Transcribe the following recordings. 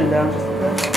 chin down just a bit.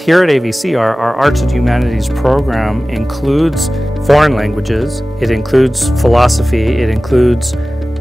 Here at AVC, our, our Arts and Humanities program includes foreign languages, it includes philosophy, it includes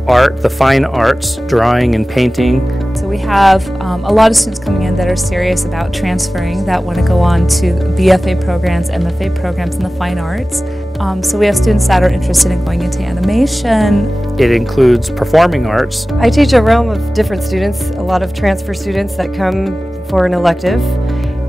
art, the fine arts, drawing and painting. So we have um, a lot of students coming in that are serious about transferring, that want to go on to BFA programs, MFA programs in the fine arts. Um, so we have students that are interested in going into animation. It includes performing arts. I teach a realm of different students, a lot of transfer students that come for an elective.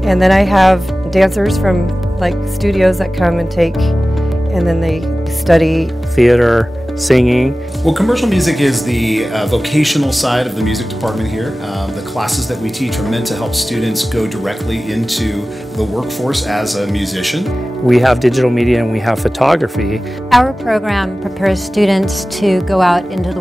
And then I have dancers from like studios that come and take, and then they study theater, singing. Well, commercial music is the uh, vocational side of the music department here. Um, the classes that we teach are meant to help students go directly into the workforce as a musician. We have digital media and we have photography. Our program prepares students to go out into the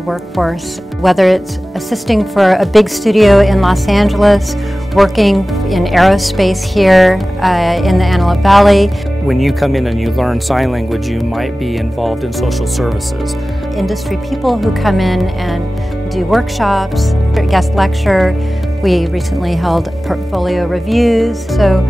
workforce, whether it's assisting for a big studio in Los Angeles, working in aerospace here uh, in the Antelope Valley. When you come in and you learn sign language, you might be involved in social services. Industry people who come in and do workshops, guest lecture. We recently held portfolio reviews. So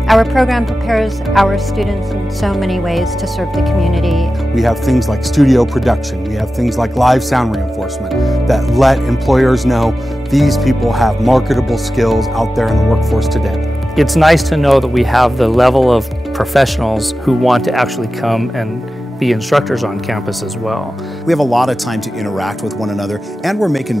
our program prepares our students in so many ways to serve the community. We have things like studio production, we have things like live sound reinforcement that let employers know these people have marketable skills out there in the workforce today. It's nice to know that we have the level of professionals who want to actually come and be instructors on campus as well. We have a lot of time to interact with one another and we're making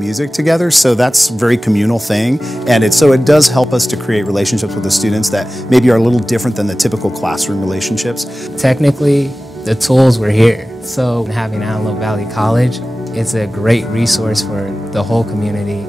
music together so that's a very communal thing and it so it does help us to create relationships with the students that maybe are a little different than the typical classroom relationships. Technically the tools were here so having Antelope Valley College it's a great resource for the whole community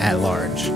at large.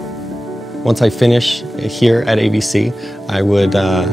Once I finish here at AVC, I would uh,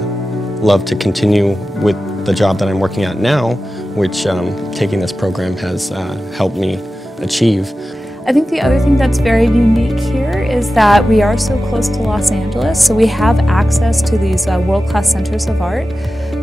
love to continue with the job that I'm working at now, which um, taking this program has uh, helped me achieve. I think the other thing that's very unique here is that we are so close to Los Angeles, so we have access to these uh, world-class centers of art,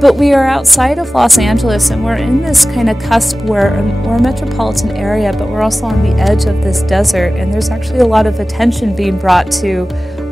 but we are outside of Los Angeles and we're in this kind of cusp where um, we're a metropolitan area, but we're also on the edge of this desert, and there's actually a lot of attention being brought to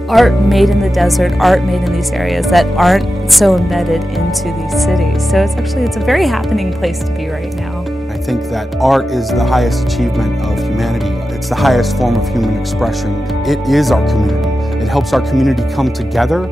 art made in the desert, art made in these areas that aren't so embedded into these cities. So it's actually, it's a very happening place to be right now. I think that art is the highest achievement of humanity. It's the highest form of human expression. It is our community. It helps our community come together.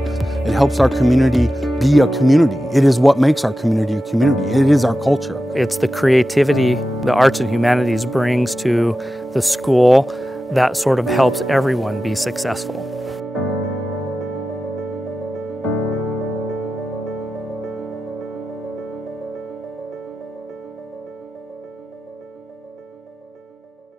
It helps our community be a community. It is what makes our community a community. It is our culture. It's the creativity the arts and humanities brings to the school that sort of helps everyone be successful.